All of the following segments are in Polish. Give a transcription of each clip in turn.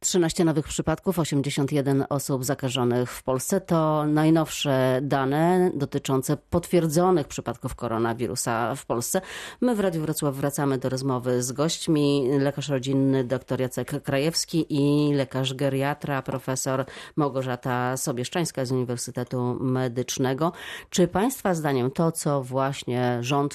13 nowych przypadków, 81 osób zakażonych w Polsce. To najnowsze dane dotyczące potwierdzonych przypadków koronawirusa w Polsce. My w Radiu Wrocław wracamy do rozmowy z gośćmi. Lekarz rodzinny dr Jacek Krajewski i lekarz geriatra profesor Małgorzata Sobieszczańska z Uniwersytetu Medycznego. Czy Państwa zdaniem to, co właśnie rząd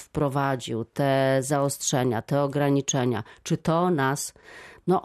wprowadził, te zaostrzenia, te ograniczenia, czy to nas no,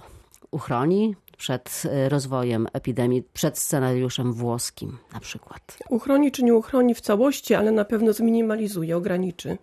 uchroni przed e, rozwojem epidemii, przed scenariuszem włoskim na przykład? Uchroni czy nie uchroni w całości, ale na pewno zminimalizuje, ograniczy.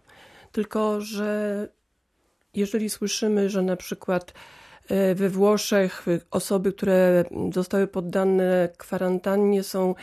Tylko, że jeżeli słyszymy, że na przykład e, we Włoszech osoby, które zostały poddane kwarantannie są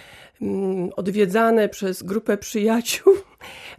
mm, odwiedzane przez grupę przyjaciół,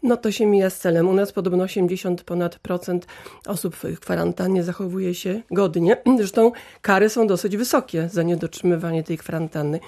no to się mija z celem. U nas podobno 80 ponad procent osób w kwarantannie zachowuje się godnie. Zresztą kary są dosyć wysokie za niedotrzymywanie tej kwarantanny.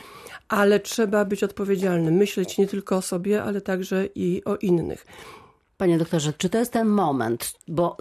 Ale trzeba być odpowiedzialnym, myśleć nie tylko o sobie, ale także i o innych. Panie doktorze, czy to jest ten moment, bo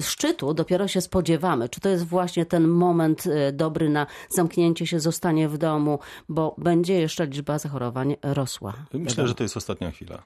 szczytu dopiero się spodziewamy, czy to jest właśnie ten moment y, dobry na zamknięcie się, zostanie w domu, bo będzie jeszcze liczba zachorowań rosła? Myślę, że to jest ostatnia chwila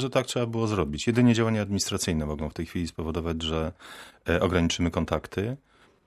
że tak trzeba było zrobić. Jedynie działania administracyjne mogą w tej chwili spowodować, że e, ograniczymy kontakty.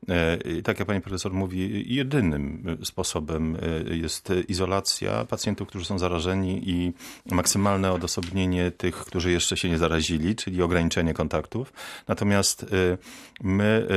E, I tak jak pani profesor mówi, jedynym sposobem e, jest izolacja pacjentów, którzy są zarażeni i maksymalne odosobnienie tych, którzy jeszcze się nie zarazili, czyli ograniczenie kontaktów. Natomiast my,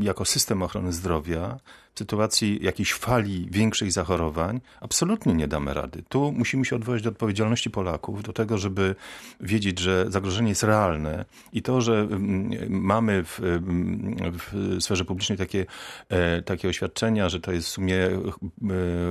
jako system ochrony zdrowia, sytuacji jakiejś fali większych zachorowań absolutnie nie damy rady. Tu musimy się odwołać do odpowiedzialności Polaków, do tego, żeby wiedzieć, że zagrożenie jest realne i to, że mm, mamy w, mm, w sferze publicznej takie, e, takie oświadczenia, że to jest w sumie e,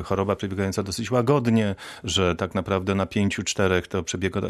choroba przebiegająca dosyć łagodnie, że tak naprawdę na pięciu, czterech to przebieg, e,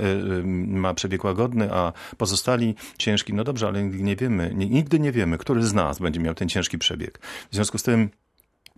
ma przebieg łagodny, a pozostali ciężki. No dobrze, ale nie wiemy, nigdy nie wiemy, który z nas będzie miał ten ciężki przebieg. W związku z tym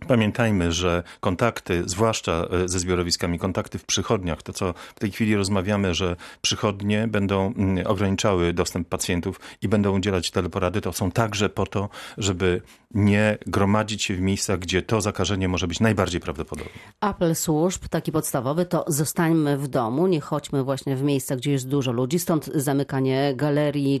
Pamiętajmy, że kontakty, zwłaszcza e, ze zbiorowiskami, kontakty w przychodniach, to co w tej chwili rozmawiamy, że przychodnie będą mm, ograniczały dostęp pacjentów i będą udzielać teleporady, to są także po to, żeby nie gromadzić się w miejscach, gdzie to zakażenie może być najbardziej prawdopodobne. Apel służb, taki podstawowy, to zostańmy w domu, nie chodźmy właśnie w miejsca, gdzie jest dużo ludzi, stąd zamykanie galerii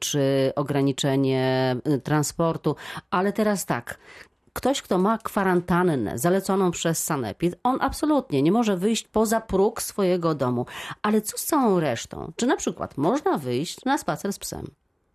czy ograniczenie y, transportu. Ale teraz tak, ktoś, kto ma kwarantannę zaleconą przez Sanepid, on absolutnie nie może wyjść poza próg swojego domu. Ale co z całą resztą? Czy na przykład można wyjść na spacer z psem?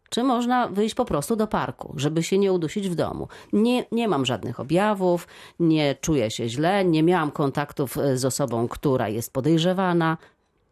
Czy można wyjść po prostu do parku, żeby się nie udusić w domu? Nie, nie mam żadnych objawów, nie czuję się źle, nie miałam kontaktów z osobą, która jest podejrzewana.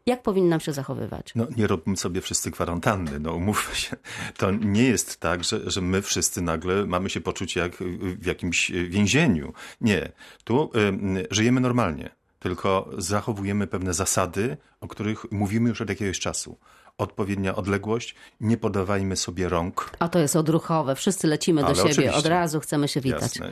Jak powinnam się zachowywać? No, nie robimy sobie wszyscy kwarantanny, no umówmy się. To nie jest tak, że, że my wszyscy nagle mamy się poczuć jak w jakimś więzieniu. Nie. Tu y, żyjemy normalnie, tylko zachowujemy pewne zasady, o których mówimy już od jakiegoś czasu odpowiednia odległość, nie podawajmy sobie rąk. A to jest odruchowe, wszyscy lecimy do siebie, oczywiście. od razu chcemy się witać. Jasne.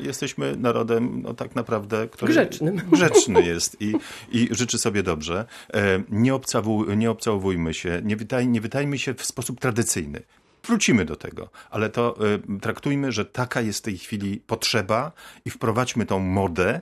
Jesteśmy narodem no, tak naprawdę, który grzecznym. grzeczny jest i, i życzy sobie dobrze. E, nie, obcawu, nie obcałowujmy się, nie, wytaj, nie wytajmy się w sposób tradycyjny. Wrócimy do tego, ale to y, traktujmy, że taka jest w tej chwili potrzeba i wprowadźmy tą modę,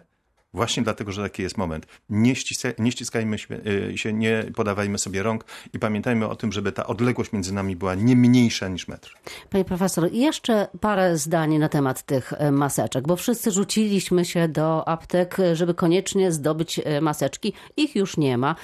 Właśnie dlatego, że taki jest moment. Nie, nie ściskajmy y, się, nie podawajmy sobie rąk i pamiętajmy o tym, żeby ta odległość między nami była nie mniejsza niż metr. Panie profesor, jeszcze parę zdań na temat tych e, maseczek, bo wszyscy rzuciliśmy się do aptek, żeby koniecznie zdobyć maseczki. Ich już nie ma.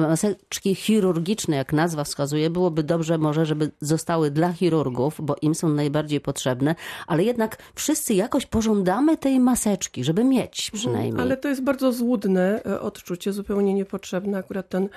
Maseczki chirurgiczne, jak nazwa wskazuje, byłoby dobrze może, żeby zostały dla chirurgów, bo im są najbardziej potrzebne, ale jednak wszyscy jakoś pożądamy tej maseczki, żeby mieć przynajmniej. Ale to jest bardzo złudne e, odczucie, zupełnie niepotrzebne. Akurat ten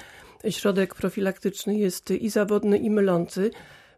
środek profilaktyczny jest i zawodny, i mylący,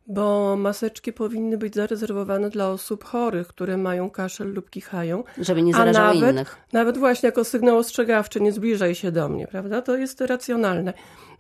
bo maseczki powinny być zarezerwowane dla osób chorych, które mają kaszel lub kichają. Żeby nie zarażały A nawet, innych. Nawet właśnie jako sygnał ostrzegawczy, nie zbliżaj się do mnie, prawda? To jest racjonalne.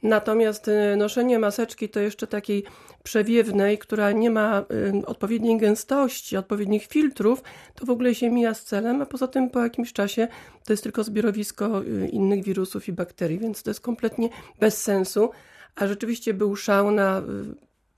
Natomiast y, noszenie maseczki to jeszcze takiej przewiewnej, która nie ma y, odpowiedniej gęstości, odpowiednich filtrów, to w ogóle się mija z celem, a poza tym po jakimś czasie to jest tylko zbiorowisko y, innych wirusów i bakterii, więc to jest kompletnie bez sensu. A rzeczywiście był szał na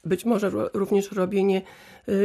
być może również robienie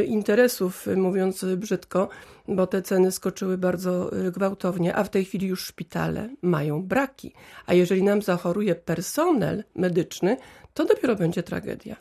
interesów, mówiąc brzydko, bo te ceny skoczyły bardzo y, gwałtownie, a w tej chwili już szpitale mają braki. A jeżeli nam zachoruje personel medyczny, to dopiero będzie tragedia.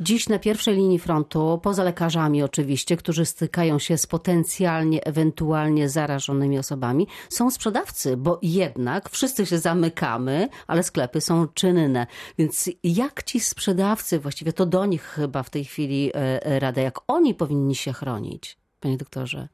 Dziś na pierwszej linii frontu, poza lekarzami oczywiście, którzy stykają się z potencjalnie, ewentualnie zarażonymi osobami, są sprzedawcy, bo jednak wszyscy się zamykamy, ale sklepy są czynne. Więc jak ci sprzedawcy, właściwie to do nich chyba w tej chwili e, e, rada, jak oni powinni się chronić, panie doktorze?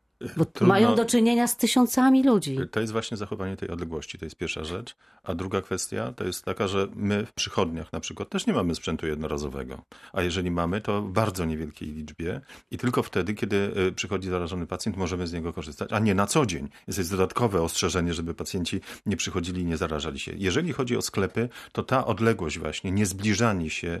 Bo Trudno- mają do czynienia z tysiącami ludzi. To jest właśnie zachowanie tej odległości, to jest pierwsza rzecz. A druga kwestia to jest taka, że my w przychodniach na przykład też nie mamy sprzętu jednorazowego. A jeżeli mamy, to w bardzo niewielkiej liczbie i tylko wtedy, kiedy y, przychodzi zarażony pacjent, możemy z niego korzystać, a nie na co dzień. Jest dodatkowe ostrzeżenie, żeby pacjenci nie przychodzili i nie zarażali się. Jeżeli chodzi o sklepy, to ta odległość właśnie, nie zbliżanie się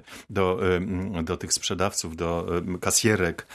do, ym, do tych sprzedawców, do ym, kasjerek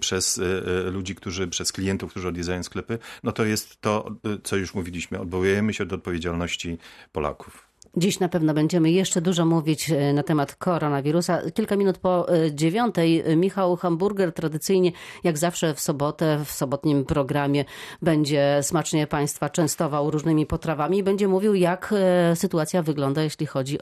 przez y, y, ludzi, którzy, przez klientów, którzy odwiedzają sklepy, no to jest to, y, co już mówiliśmy. Odwołujemy się do odpowiedzialności Polaków. Dziś na pewno będziemy jeszcze dużo mówić e, na temat koronawirusa. Kilka minut po e, dziewiątej e, Michał Hamburger tradycyjnie, jak zawsze w sobotę, w sobotnim programie będzie smacznie Państwa częstował różnymi potrawami i będzie mówił, jak sytuacja wygląda, jeśli chodzi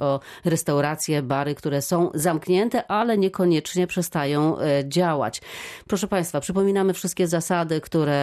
o restauracje, bary, które są zamknięte, ale niekoniecznie przestają działać. Proszę Państwa, przypominamy wszystkie zasady, które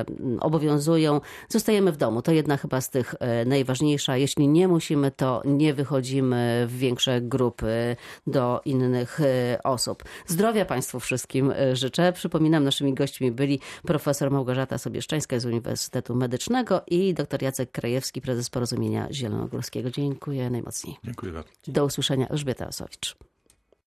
mm, obowiązują. Zostajemy w domu. To jedna chyba z tych najważniejsza. Jeśli nie musimy, to nie wychodzimy w większe grupy do innych e, osób. Zdrowia Państwu wszystkim e, życzę. Przypominam, naszymi gośćmi byli profesor Małgorzata Sobieszczańska z Uniwersytetu Medycznego i dr Jacek Krajewski, prezes Porozumienia Zielonogórskiego. Dziękuję najmocniej. Dziękuję bardzo. Do usłyszenia. Elżbieta Osowicz.